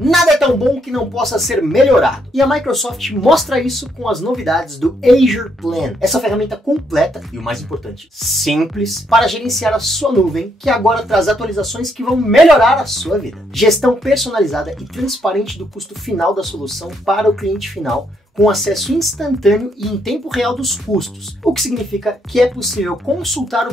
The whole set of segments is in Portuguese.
Nada é tão bom que não possa ser melhorado. E a Microsoft mostra isso com as novidades do Azure Plan, essa ferramenta completa e o mais importante, simples para gerenciar a sua nuvem, que agora traz atualizações que vão melhorar a sua vida. Gestão personalizada e transparente do custo final da solução para o cliente final com acesso instantâneo e em tempo real dos custos, o que significa que é possível consultar o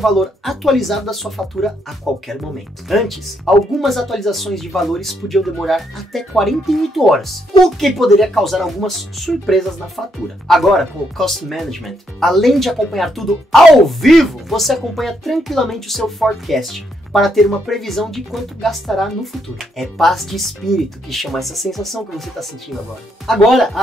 valor atualizado da sua fatura a qualquer momento. Antes, algumas atualizações de valores podiam demorar até 48 horas, o que poderia causar algumas surpresas na fatura. Agora, com o Cost Management, além de acompanhar tudo ao vivo, você acompanha tranquilamente o seu forecast para ter uma previsão de quanto gastará no futuro. É paz de espírito que chama essa sensação que você está sentindo agora. Agora, a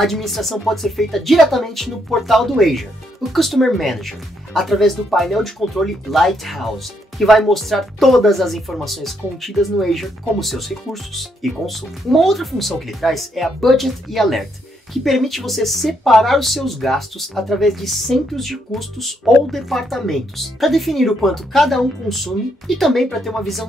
administração pode ser feita diretamente no portal do Azure, o Customer Manager, através do painel de controle Lighthouse, que vai mostrar todas as informações contidas no Azure, como seus recursos e consumo. Uma outra função que ele traz é a Budget e Alert, que permite você separar os seus gastos através de centros de custos ou departamentos, para definir o quanto cada um consome e também para ter uma visão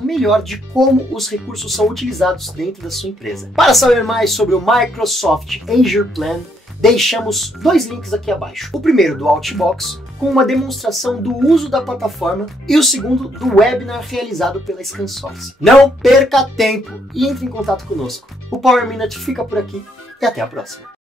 melhor de como os recursos são utilizados dentro da sua empresa. Para saber mais sobre o Microsoft Azure Plan, deixamos dois links aqui abaixo. O primeiro do Outbox, com uma demonstração do uso da plataforma, e o segundo do webinar realizado pela ScanSource. Não perca tempo e entre em contato conosco. O Power Minute fica por aqui e até a próxima.